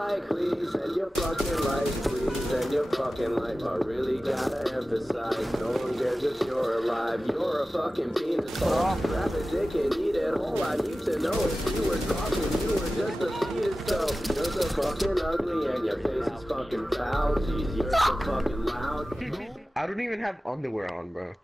a dick like please and your fucking life please and your fucking life I really gotta emphasize no one cares if you're alive you're a fucking penis ball uh-huh. grab a dick and eat it whole I need to know if you were talking you were just a fetus so you're so fucking ugly and your face is fucking foul jeez you're so fucking loud I don't even have underwear on, bro.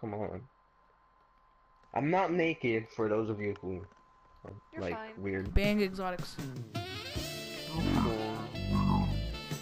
Come on. I'm not naked for those of you who are, You're like fine. weird. Bang exotics.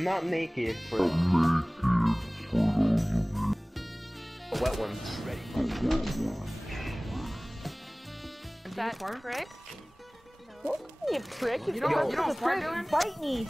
I'm not naked for the wet ones. Is that fart? prick? Don't call me a prick. You If don't- you're you don't a fart, prick, Dylan? bite me.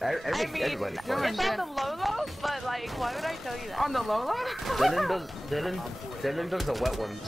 I, I every, mean, everybody. Dylan, farts. It's on the logo, but like, why would I tell you that? On the Lola? Dylan does. Dylan. Dylan does the wet ones.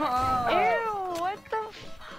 Uh, Ew, what the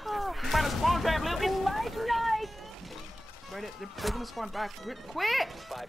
fuck? Find a spawn trap, Lucas. Like night. Right, they're, they're gonna spawn back. Quit!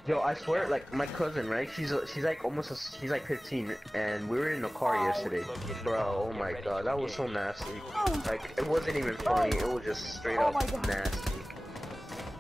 Yo, I swear, like my cousin, right? She's she's like almost a, she's like 15, and we were in the car oh, yesterday. Bro, oh my god, that was so nasty. Oh. Like it wasn't even funny. It was just straight Oh up nasty.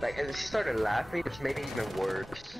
Like and she started laughing, which made it even worse.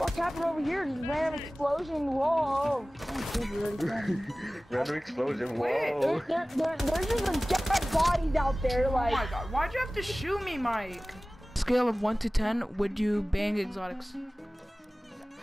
What happened over here? Just random explosion. Whoa. Oh, dude, you're already done. Random explosion. Wait, Whoa. there, there, there, there's just some dead bodies out there. Oh like. Oh Like, my god, why'd you have to shoot me, Mike? Scale of 1 to 10, would you bang exotics?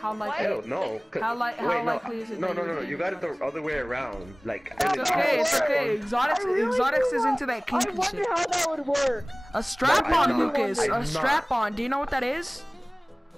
How likely? Hell no. 'cause- How li- how wait, no, is it No, no, no, no. You got it the other way around. Like. It's It's okay, it's okay. Exotics, really exotics is into that kinky shit. I wonder shit. how that would work. A strap I'm on. Lucas. A strap on. Do you know what that is?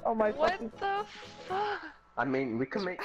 Oh my What fucking. the fuck? I mean, we can make.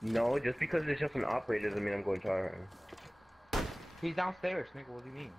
No, just because it's just an operator doesn't mean I'm going to try her. He's downstairs, nigga. What do you mean?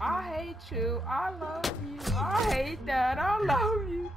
I hate you. I love you. I hate that. I love you.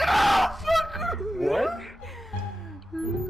What?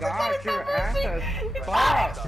God, it's your ass on, is it's fucked.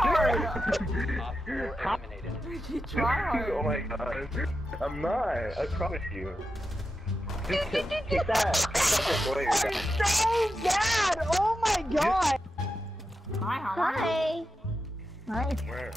hard. You try oh my god. I'm not. I promise you. Just kick, kick that. Kick that so bad. Oh my god. Hi, how are you? Hi. Hi. Where?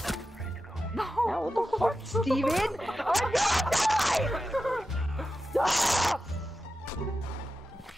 No. Oh, what the fuck, Steven? I'm gonna die! Stop!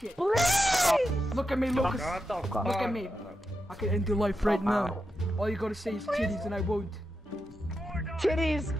Shit. Please! Look at me, Lucas. What the fuck? Look at me. I can end your life right now. All you gotta say is titties and I won't. Titties!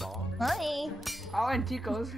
No. Honey. Oh, and Tico's.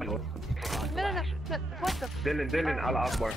No, no, no, no, what the Dylan, Dylan, Allah Akbar.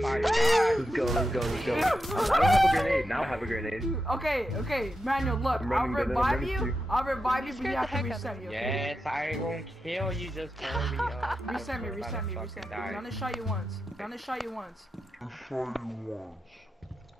My God. Let's go, let's go, let's go. I don't have a grenade. Now I have a grenade. okay, okay, Manuel, look, I'm I'll running, I'm revive you. you. I'll revive you, but you Scared have to heck out of reset me. me. Okay? Yes, I won't kill you. Just hurry up. Reset me, I'm reset about me, to reset fucking me. I'm gonna shot you once. I'm gonna shot you once.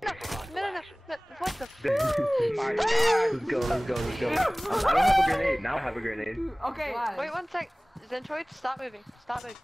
No, no, no, no, what the My God. Let's go, let's go, let's go. I don't have a grenade. Now I have a grenade. Okay. Wait one sec. Zentroid, stop moving. Stop moving.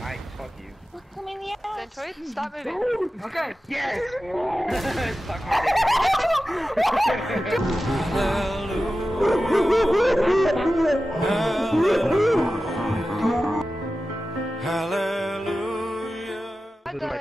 Mike, fuck you. Look me in the ass. Zentroid, stop moving. Okay. Yes! Suck my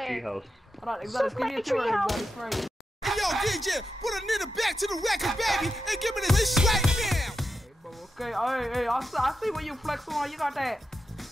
treehouse. Hold on, Exotics, give me a tour. Exotics, for. Hey, yo, DJ, put a nigga back to the record, baby, and give me this shit right now. Okay, hey, hey, I see, I see what you flex on. You got that,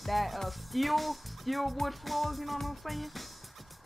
that uh, steel, steel wood floors. You know what I'm saying?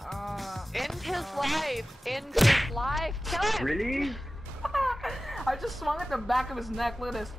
Uh, End his life. End his life. Kill him. Really? I just swung at the back of his neck. Look at this.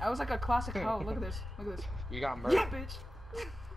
That was like a classic hoe. Look at this. Look at this. You got Yeah, murdered. bitch.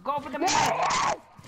Go for the mic.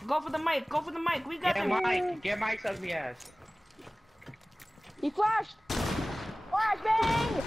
Go for the mic. Go for the mic. We got Get the Mike. Get Mike's ugly ass. He flashed! Flash bang!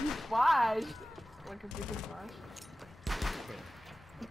He flashed. Like a freaking flash.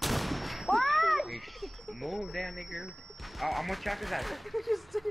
Flash! Hey, sh- Move there, nigga. Oh, I'm gonna chop his ass. Just- just.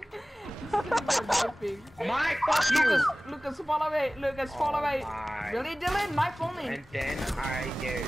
Mike, fuck you. Lucas, Lucas, follow me. Lucas, oh follow Oh me. my. Really, Dylan? Knife only. And then I get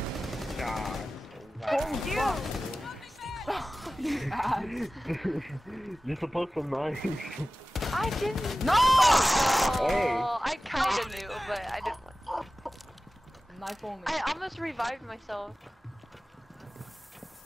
shot. you. You're supposed to nice. I didn't. No! Oh, I kind of knew, but I didn't. want- Knife only. I almost revived myself.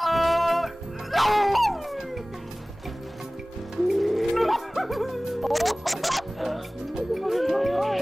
Uh, no!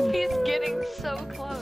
He's getting so close.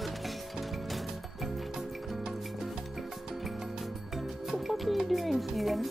What the fuck are you doing, Steven?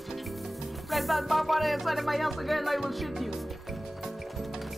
Flex that bomb on inside of my house again, I will shoot you.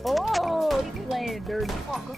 Oh, he's playing dirty. Fucker.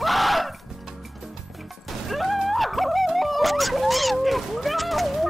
No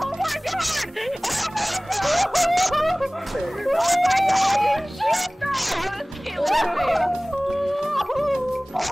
Oh my god! Oh my god! You shit! That's killing me. Oh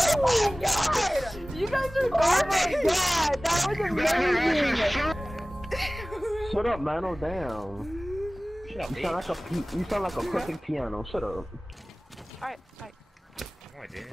my god! You guys are Oh my god! That was amazing! Shut up, man. Oh, damn. Shut up, You sound bitch. like a pi- you sound like a cooking piano. Shut up. Alright, alright. No, I didn't.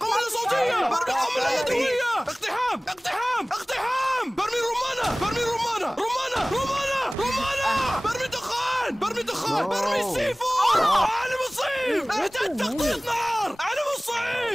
قنبلة صوتية! برمي قنبلة يدوية اقتحام! اقتحام! اقتحام! برمي رمانة! برمي رمانة! رمانة! رمانة! رمانة! برمي دخان! برمي دخان. برمي سيفور أنا مصيب اعتاد تغطية نار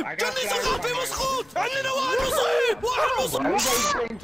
I سخافي got you. مسخوط عندنا واحد مصيب! واحد مصيب?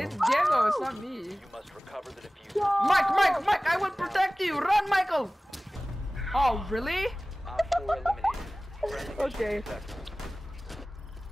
It's Diego, it's not me. Mike, Mike, Mike, I will protect you. Run, Michael. Oh, really? Okay.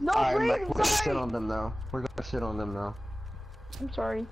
No, Alright, please, Mike, I'm we're gonna sit sorry! on them now. We're gonna sit on them now. I'm sorry.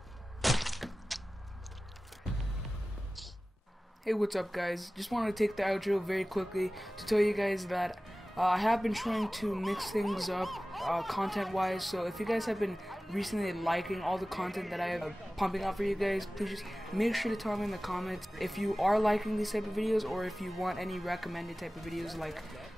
Hey, what's up, guys? Just wanted to take the outro very quickly to tell you guys that uh, I have been trying to mix things up uh, content-wise. So if you guys have been recently liking all the content that I am pumping out for you guys, please just make sure to tell me in the comments if you are liking these type of videos or if you want any recommended type of videos like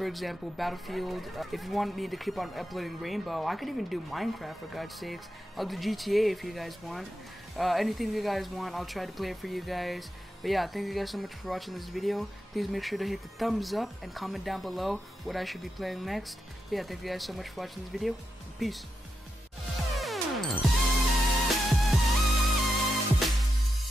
for example battlefield uh, if you want me to keep on uploading rainbow i could even do minecraft for god's sakes. I'll do gta if you guys want. Uh, anything you guys want i'll try to play it for you guys. But yeah thank you guys so much for watching this video. Please make sure to hit the thumbs up and comment down below what i should be playing next. But yeah thank you guys so much for watching this video. Peace